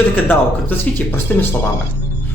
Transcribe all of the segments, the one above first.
Що таке DAO в криптосвіті? Простими словами.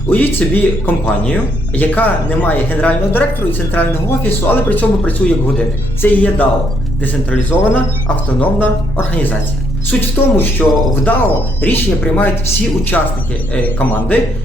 Уявіть собі компанію, яка не має генерального директора і центрального офісу, але при цьому працює як годинник. Це і є DAO – децентралізована автономна організація. Суть в тому, що в DAO рішення приймають всі учасники е, команди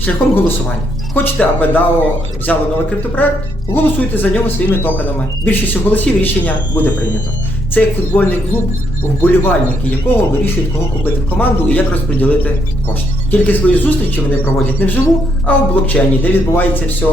шляхом голосування. Хочете, аби DAO взяло новий криптопроект? Голосуйте за нього своїми токенами. Більшістю голосів рішення буде прийнято. Це як футбольний клуб, вболівальники якого вирішують, кого купити в команду і як розподілити кошти. Тільки свої зустрічі вони проводять не вживу, а в блокчейні, де відбувається все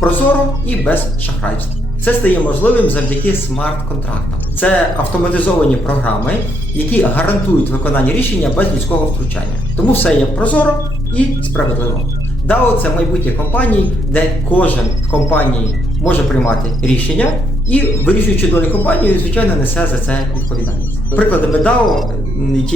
прозоро і без шахрайства. Це стає можливим завдяки смарт-контрактам. Це автоматизовані програми, які гарантують виконання рішення без людського втручання. Тому все є прозоро і справедливо. DAO – це майбутнє компаній, де кожен в компанії може приймати рішення і, вирішуючи долю компанії, звичайно, несе за це відповідальність. Прикладами DAO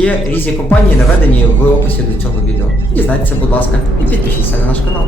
є різні компанії, наведені в описі до цього відео. Дізнайтеся, будь ласка, і підпишіться на наш канал.